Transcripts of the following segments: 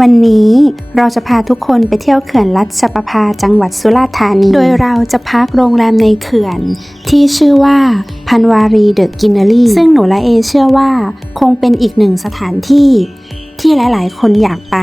วันนี้เราจะพาทุกคนไปเที่ยวเขื่อนรัดชปภาจังหวัดสุราษฎร์ธานี โดยเราจะพักโรงแรมในเขื่อน ที่ชื่อว่าพันวารีเดอะกินเนอรี่ซึ่งหนูและเอเชื่อว่า คงเป็นอีกหนึ่งสถานที่ ที่หลายๆ คนอยากไป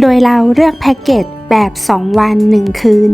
โดยเราเลือกแพ็กเกจแบบ 2 วัน 1 คืน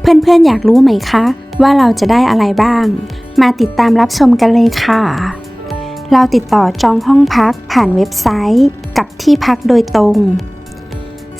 เพื่อนๆ อยากรู้ไหมคะ ว่าเราจะได้อะไรบ้าง มาติดตามรับชมกันเลยค่ะ เราติดต่อจองห้องพักผ่านเว็บไซต์ กับที่พักโดยตรง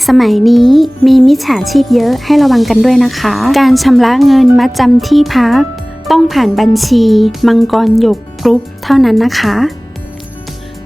สมัยนี้มีมิจฉาชีพเยอะให้ระวังกันด้วยนะคะ การชำระเงินมัดจำที่พัก ต้องผ่านบัญชี มังกรหยกกรุ๊ปเท่านั้นนะคะ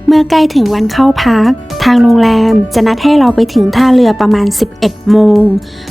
เมื่อใกล้ถึงวันเข้าพัก ทางโรงแรมจะนัดให้เราไปถึงท่าเรือประมาณ 11 โมง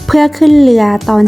เพื่อขึ้นเรือตอน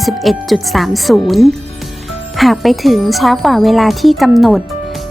11.30 หากไปถึงช้ากว่าเวลาที่กำหนด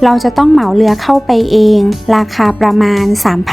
เราจะต้องเหมาเรือเข้าไปเอง ราคาประมาณ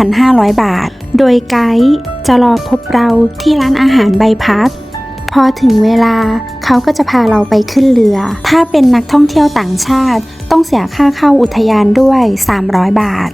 3,500 บาท โดยไกด์ จะรอพบเราที่ร้านอาหารใบพัด พอถึงเวลาเขาก็จะพาเราไปขึ้นเรือ ถ้าเป็นนักท่องเที่ยวต่างชาติ ต้องเสียค่าเข้าอุทยานด้วย 300 บาท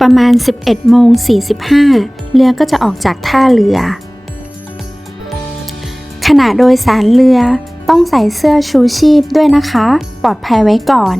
ประมาณ 11โมง45 เรือก็จะออกจากท่าเรือ ขณะโดยสารเรือ ต้องใส่เสื้อชูชีพด้วยนะคะ ปลอดภัยไว้ก่อน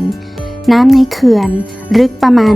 น้ำในเขื่อนลึกประมาณ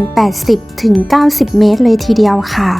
80-90 เมตรเลยทีเดียวค่ะ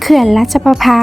เขื่อนรัชประภา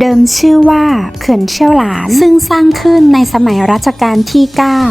เดิมชื่อว่าเขื่อนเชี่ยวหลาน ซึ่งสร้างขึ้นในสมัยรัชกาลที่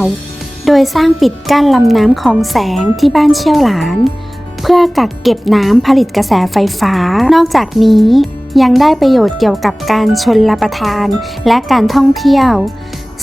9 โดยสร้างปิดกั้นลำน้ำคลองแสงที่บ้านเชี่ยวหลาน เพื่อกักเก็บน้ำผลิตกระแสไฟฟ้า นอกจากนี้ยังได้ประโยชน์เกี่ยวกับการชนรับประทานและการท่องเที่ยว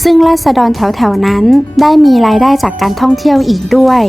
ซึ่งราษฎรแถวๆนั้นได้มีรายได้จากการท่องเที่ยวอีกด้วย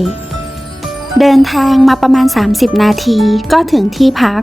เดินทางมาประมาณ 30 นาทีก็ถึงที่พัก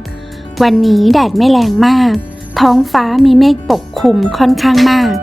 วันนี้แดดไม่แรงมาก ท้องฟ้ามีเมฆปกคลุมค่อนข้างมาก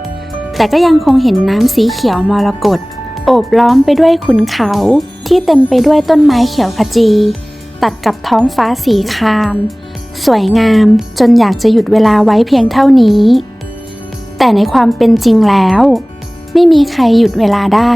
แต่ก็ยังคงเห็นน้ำสีเขียวมรกตโอบล้อมไปด้วยขุนเขาที่เต็มไปด้วยต้นไม้เขียวขจี ตัดกับท้องฟ้าสีคราม สวยงามจนอยากจะหยุดเวลาไว้เพียงเท่านี้ แต่ในความเป็นจริงแล้ว ไม่มีใครหยุดเวลาได้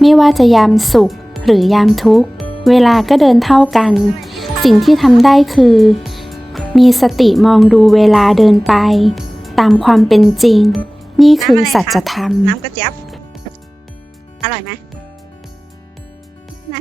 ไม่ว่าจะยามสุขหรือยามทุกข์ เวลาก็เดินเท่ากัน สิ่งที่ทำได้คือ มีสติมองดูเวลาเดินไป ตามความเป็นจริง นี่คือสัจธรรม น้ำกระเจี๊ยบ อร่อยไหมนะ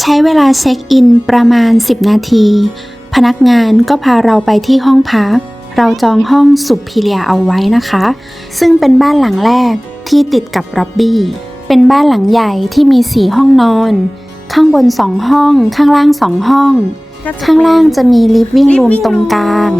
ใช้เวลาเช็คอินประมาณ 10 นาที พนักงานก็พาเราไปที่ห้องพัก เราจองห้องสุพิเลียเอาไว้นะคะ ซึ่งเป็นบ้านหลังแรกที่ติดกับร็อบบี้ เป็นบ้านหลังใหญ่ที่มี4ห้องนอน ข้างบน2ห้อง ข้างล่าง2ห้อง ข้างล่างจะมีลิฟวิ่งรูมตรงกลาง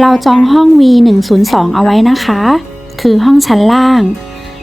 เราจองห้อง V102 เอาไว้นะคะ คือห้องชั้นล่าง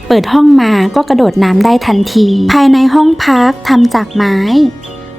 เปิดห้องมาก็กระโดดน้ำได้ทันที ภายในห้องพักทำจากไม้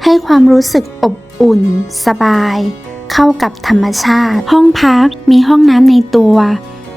ให้ความรู้สึกอบ อุ่น สบาย เข้ากับธรรมชาติ ห้องพักมีห้องน้ำในตัว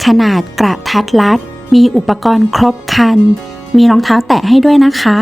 ขนาดกระทัดรัด มีอุปกรณ์ครบครัน มีรองเท้าแตะให้ด้วยนะคะ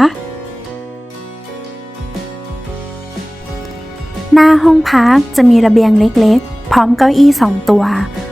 หน้าห้องพักจะมีระเบียงเล็กๆ พร้อมเก้าอี้สองตัว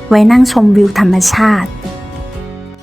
ไว้นั่งชมวิวธรรมชาติ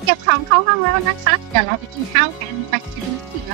เก็บของเข้าห้องแล้วนะคะ เดี๋ยวเราไปกินข้าวกันไปกินเสือ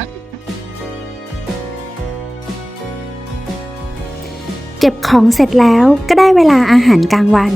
เก็บของเสร็จแล้วก็ได้เวลาอาหารกลางวัน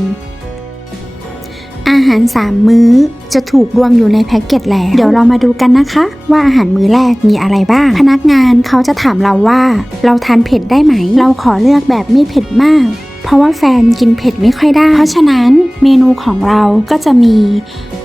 อาหารสามมื้อจะถูกรวมอยู่ในแพ็กเกจแล้ว เดี๋ยวเรามาดูกันนะคะ ว่าอาหารมื้อแรกมีอะไรบ้าง พนักงานเขาจะถามเราว่า เราทานเผ็ดได้ไหม เราขอเลือกแบบไม่เผ็ดมาก เพราะว่าแฟนกินเผ็ดไม่ค่อยได้ เพราะฉะนั้นเมนูของเราก็จะมี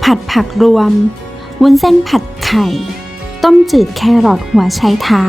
ผัดผักรวม วุ้นเส้นผัดไข่ ต้มจืดแครอทหัวไชเท้า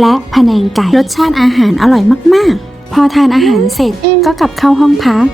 และพะแนงไก่ รสชาติอาหารอร่อยมาก ๆ พอทานอาหารเสร็จก็กลับเข้าห้องพัก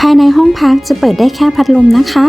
ภายในห้องพักจะเปิดได้แค่พัดลมนะคะ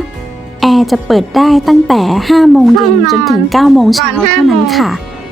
แอร์จะเปิดได้ตั้งแต่ 5 โมงเย็นจนถึง 9 โมงเช้าเท่านั้นค่ะ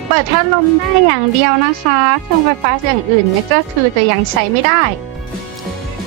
เปิดพัดลมได้อย่างเดียวนะคะ เครื่องไฟฟ้าอย่างอื่นเนี่ยก็คือจะยังใช้ไม่ได้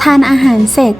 ทานอาหารเสร็จ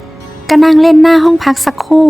ก็นั่งเล่นหน้าห้องพักสักครู่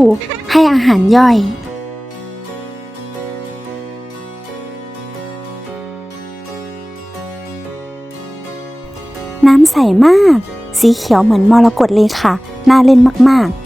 ให้อาหารย่อย ใสมาก สีเขียวเหมือนมรกตเลยค่ะ น่าเล่นมากๆ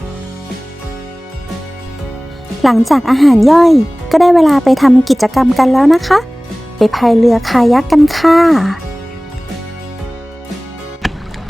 หลังจากอาหารย่อยก็ได้เวลาไปทำกิจกรรมกันแล้วนะคะ ไปพายเรือคายักกันค่ะ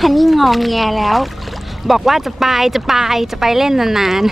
ฮันนี่งองแงแล้ว บอกว่าจะไปจะไปจะไปเล่นนาน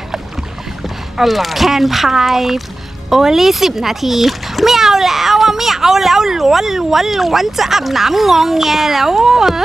อะไรๆแคนพายโอลี่สิบนาที ไม่เอาแล้วอะไม่เอาแล้วหลวนหลวนหลวนจะอาบน้ำงองแงแล้วอะ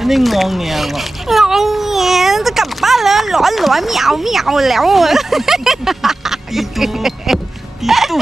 ไม่ได้งองแงหรอกงองแงจะกลับบ้านแล้วหลวนหลวนไม่เอาไม่เอาแล้วอะอีตูอีตู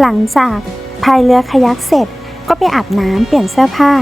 หลังจากพายเรือคายักเสร็จก็ไปอาบน้ำเปลี่ยนเสื้อผ้า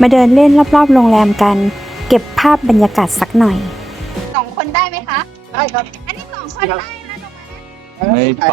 มาเดินเล่นรอบๆ โรงแรมกัน เก็บภาพบรรยากาศสักหน่อยสองคนได้ไหมคะ ได้ครับ อันนี้สองคนได้นะตรงนั้นไม่ไป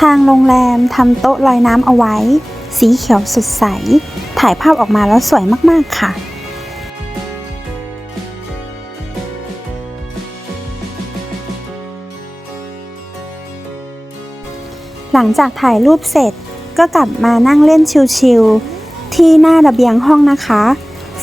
ทางโรงแรมทำโต๊ะลอยน้ำเอาไว้ สีเขียวสดใส ถ่ายภาพออกมาแล้วสวยมาก ๆ ค่ะหลังจากถ่ายรูปเสร็จก็กลับมานั่งเล่นชิลๆที่หน้าระเบียงห้องนะคะ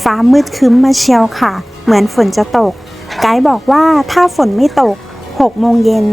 ฟ้ามืดครึ้มมาเชียวค่ะ เหมือนฝนจะตก ไกด์บอกว่าถ้าฝนไม่ตก 6 โมงเย็น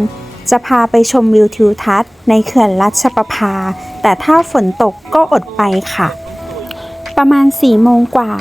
จะพาไปชมวิวทิวทัศน์ในเขื่อนรัชประภา แต่ถ้าฝนตกก็อดไปค่ะ ประมาณ4โมงกว่า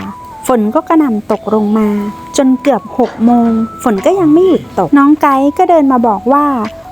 ฝนก็กระหน่ำตกลงมา จนเกือบ6โมง ฝนก็ยังไม่หยุดตก น้องไกด์ก็เดินมาบอกว่า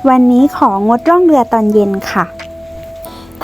วันนี้ของดร่องเรือตอนเย็นค่ะ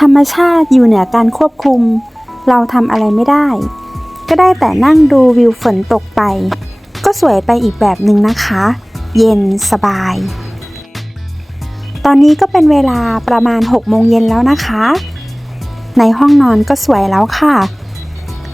ธรรมชาติอยู่เหนือการควบคุม เราทำอะไรไม่ได้ ก็ได้แต่นั่งดูวิวฝนตกไป ก็สวยไปอีกแบบหนึ่งนะคะ เย็นสบายตอนนี้ก็เป็นเวลาประมาณ 6 โมงเย็นแล้วนะคะ ในห้องนอนก็สวยแล้วค่ะ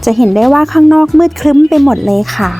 จะเห็นได้ว่าข้างนอกมืดครึ้มไปหมดเลยค่ะ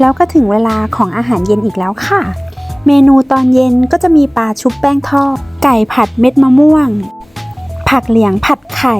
แล้วก็ถึงเวลาของอาหารเย็นอีกแล้วค่ะ เมนูตอนเย็นก็จะมีปลาชุบแป้งทอด ไก่ผัดเม็ดมะม่วง ผักเหลียงผัดไข่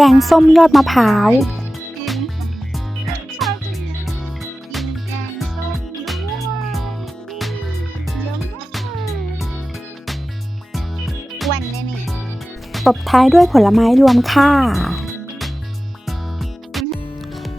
ก็กินแกงส้มยอดมะพร้าวกินชอบกินกินแกงส้มด้วยเยอะมากอ้วันแน่เนี่ยตบท้ายด้วยผลไม้รวมค่ะ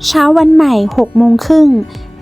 เช้าวันใหม่6โมงครึ่ง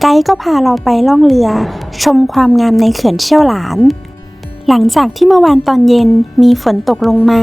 ไกด์ก็พาเราไปล่องเรือ ชมความงามในเขื่อนเชี่ยวหลาน หลังจากที่เมื่อวานตอนเย็นมีฝนตกลงมา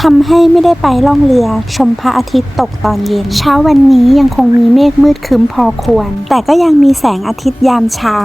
ทำให้ไม่ได้ไปล่องเรือชมพระอาทิตย์ตกตอนเย็น เช้าวันนี้ยังคงมีเมฆมืดคึ้มพอควร แต่ก็ยังมีแสงอาทิตย์ยามเช้า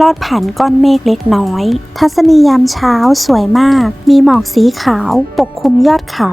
ลอดผ่านก้อนเมฆเล็กน้อย ทัศนียามเช้าสวยมาก มีหมอกสีขาวปกคลุมยอดเขา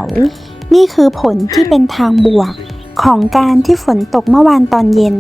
นี่คือผลที่เป็นทางบวก ของการที่ฝนตกเมื่อวานตอนเย็น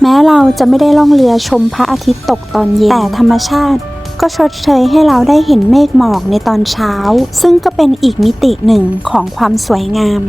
แม้เราจะไม่ได้ล่องเรือชมพระอาทิตย์ตกตอนเย็นแต่ธรรมชาติ ก็ชดเชยให้เราได้เห็นเมฆหมอกในตอนเช้า ซึ่งก็เป็นอีกมิติหนึ่งของความสวยงาม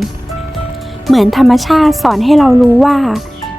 เหมือนธรรมชาติสอนให้เรารู้ว่า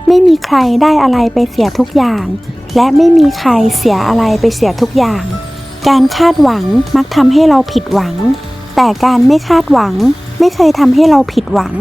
ไม่มีใครได้อะไรไปเสียทุกอย่าง และไม่มีใครเสียอะไรไปเสียทุกอย่าง การคาดหวังมักทำให้เราผิดหวัง แต่การไม่คาดหวังไม่เคยทำให้เราผิดหวัง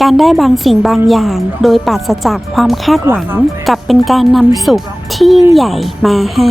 การได้บางสิ่งบางอย่างโดยปราศจากความคาดหวังกลับเป็นการนำสุขที่ยิ่งใหญ่มาให้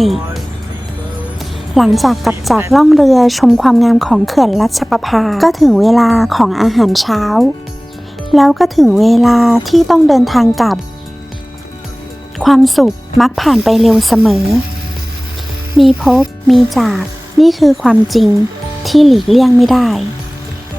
หลังจากกลับจากล่องเรือชมความงามของเขื่อนรัชประภา ก็ถึงเวลาของอาหารเช้า แล้วก็ถึงเวลาที่ต้องเดินทางกลับ ความสุขมักผ่านไปเร็วเสมอ มีพบมีจากนี่คือความจริงที่หลีกเลี่ยงไม่ได้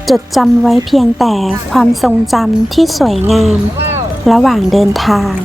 จดจำไว้เพียงแต่ความทรงจำที่สวยงาม ระหว่างเดินทาง